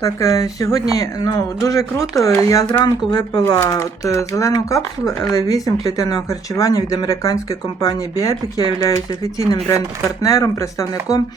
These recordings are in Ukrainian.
Так, е, сьогодні ну, дуже круто. Я зранку випила от, е, зелену капсулу L8 клітинного харчування від американської компанії Biopic. Я являюся офіційним бренд-партнером, представником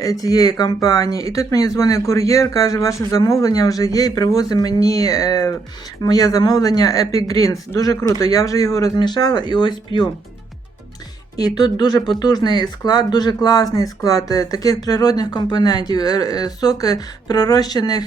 е, цієї компанії. І тут мені дзвонить кур'єр, каже, ваше замовлення вже є, і привозить мені е, моє замовлення Epic Greens. Дуже круто. Я вже його розмішала і ось п'ю. І тут дуже потужний склад, дуже класний склад е, таких природних компонентів, е, е, соки пророщених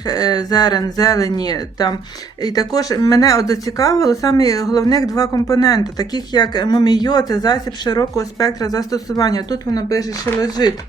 зерен, зелені. Там. І також мене от зацікавило саме головних два компоненти, таких як момійо, це засіб широкого спектра застосування. Тут воно пише, лежить.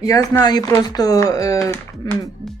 Я знаю просто е,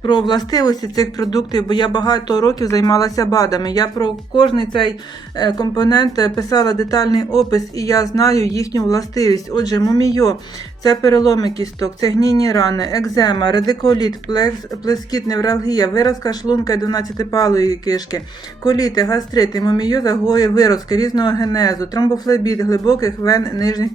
про властивості цих продуктів, бо я багато років займалася БАДами. Я про кожний цей е, компонент е, писала детальний опис, і я знаю їхню властивість. Отже, мумійо це переломи кісток, це гнійні рани, екзема, радикуліт, плекс- плескіт, невралгія, виразка шлунка і 12-палої кишки, коліти, гастрити, мумійо загоює виразки різного генезу, тромбофлебіт, глибоких вен нижніх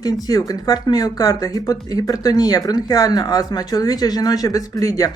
кінцівок, інфаркт міокарда, гіпертонія, бронхіальна астма, чоловіче жіноче безпліддя,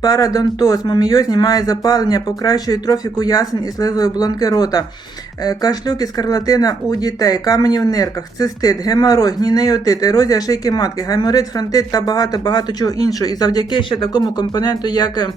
парадонтоз, мумійо знімає запалення, покращує трофіку ясен і слизової оболонки рота, е, кашлюк і скарлатина у дітей, камені в нирках, цистит, геморой, гнінеотит, ерозія шийки матки, гайморит, фронтит та багато-багато чого іншого. І завдяки ще такому компоненту, як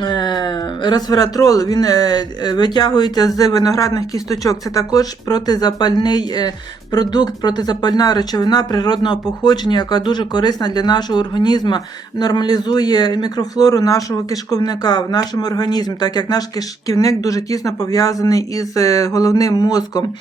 е, Е, він е, витягується з виноградних кісточок. Це також протизапальний е, продукт, протизапальна речовина природного походження, яка дуже корисна для нашого організму, нормалізує мікрофлору нашого кишковника в нашому організмі, так як наш кишківник дуже тісно пов'язаний із головним мозком.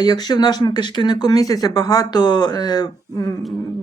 Якщо в нашому кишківнику містяться багато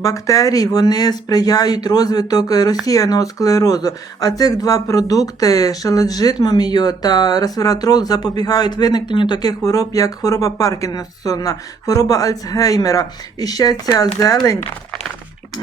бактерій, вони сприяють розвиток розсіяного склерозу. А цих два продукти, шеледжит момійо та ресвератрол, запобігають виникненню таких хвороб, як хвороба Паркінсона, хвороба Альцгеймера. І ще ця зелень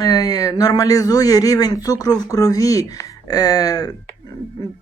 е, нормалізує рівень цукру в крові. Е,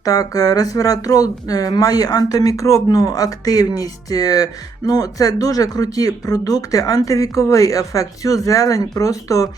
Так, е, ресвератрол е, має антимікробну активність. Ну, це дуже круті продукти, антивіковий ефект. Цю зелень просто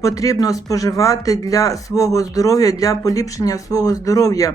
потрібно споживати для свого здоров'я, для поліпшення свого здоров'я.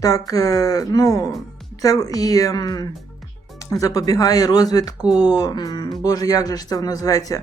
Так, ну, це і. Запобігає розвитку, боже, як же ж це воно зветься?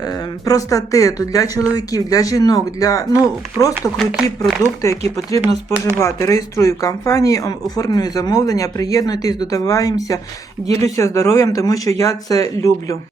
Е, Простатиту для чоловіків, для жінок, для ну просто круті продукти, які потрібно споживати. Реєструю компанії, оформлюю замовлення, приєднуйтесь, додаваємося, ділюся здоров'ям, тому що я це люблю.